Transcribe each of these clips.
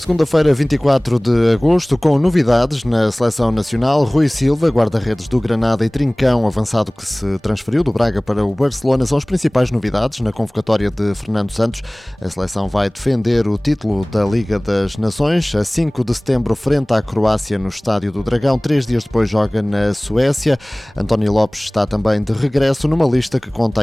Segunda-feira, 24 de agosto, com novidades na seleção nacional. Rui Silva, guarda-redes do Granada e Trincão, avançado que se transferiu do Braga para o Barcelona, são as principais novidades na convocatória de Fernando Santos. A seleção vai defender o título da Liga das Nações a 5 de setembro, frente à Croácia, no Estádio do Dragão. Três dias depois joga na Suécia. António Lopes está também de regresso numa lista que conta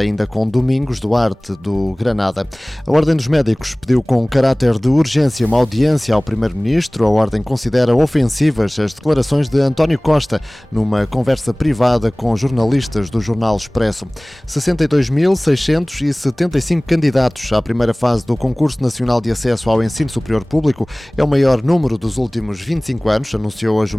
ainda com Domingos Duarte, do Granada. A Ordem dos Médicos pediu com caráter de urgência uma audiência ao Primeiro-Ministro, a Ordem considera ofensivas as declarações de António Costa numa conversa privada com jornalistas do Jornal Expresso. 62.675 candidatos à primeira fase do Concurso Nacional de Acesso ao Ensino Superior Público é o maior número dos últimos 25 anos, anunciou hoje o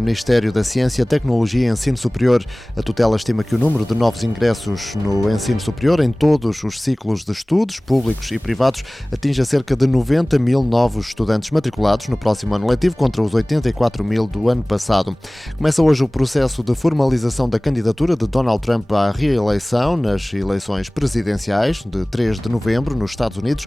Ministério da Ciência, Tecnologia e Ensino Superior. A tutela estima que o número de novos ingressos no ensino superior em todos os ciclos de estudos, públicos e privados, atinja cerca de 90 mil novos estudantes matriculados no próximo ano letivo, contra os 84 mil do ano passado. Começa hoje o processo de formalização da candidatura de Donald Trump à reeleição nas eleições presidenciais de 3 de novembro nos Estados Unidos.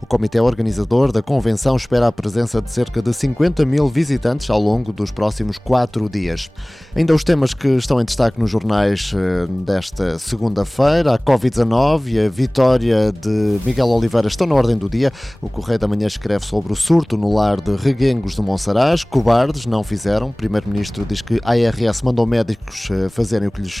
O comitê organizador da convenção espera a presença de cerca de 50 mil visitantes ao longo dos próximos quatro dias. Ainda os temas que estão em destaque nos jornais eh, desta segunda-feira, a Covid-19 e a vitória de Miguel Oliveira estão na ordem do dia. O Correio da Manhã escreve sobre o surto no lar de reguengos de Monsaraz, cobardes, não fizeram. O Primeiro-Ministro diz que a ARS mandou médicos eh, fazerem o que lhes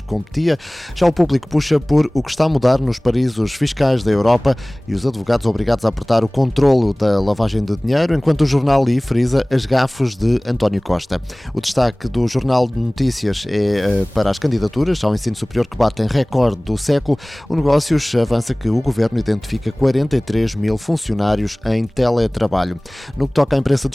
competia. Já o público puxa por o que está a mudar nos paraísos fiscais da Europa e os advogados obrigados a apertar o controlo da lavagem de dinheiro, enquanto o jornal li frisa as gafos de António Costa. O destaque do Jornal de Notícias é eh, para as candidaturas ao ensino superior que batem recorde do século. O Negócios avança que o governo identifica 43 mil funcionários em teletrabalho. No que toca à imprensa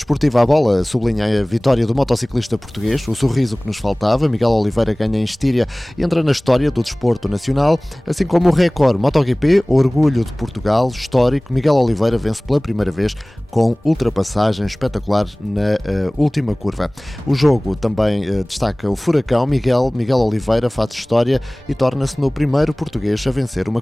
desportiva à bola sublinha a vitória do motociclista português, o sorriso que nos faltava. Miguel Oliveira ganha em Estíria e entra na história do desporto nacional, assim como o recorde MotoGP, orgulho de Portugal, histórico. Miguel Oliveira vence pela primeira vez com ultrapassagem espetacular na uh, última curva. O jogo também uh, destaca o furacão. Miguel, Miguel Oliveira faz história e torna-se no primeiro português a vencer uma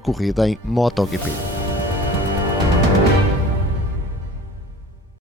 corrida em MotoGP.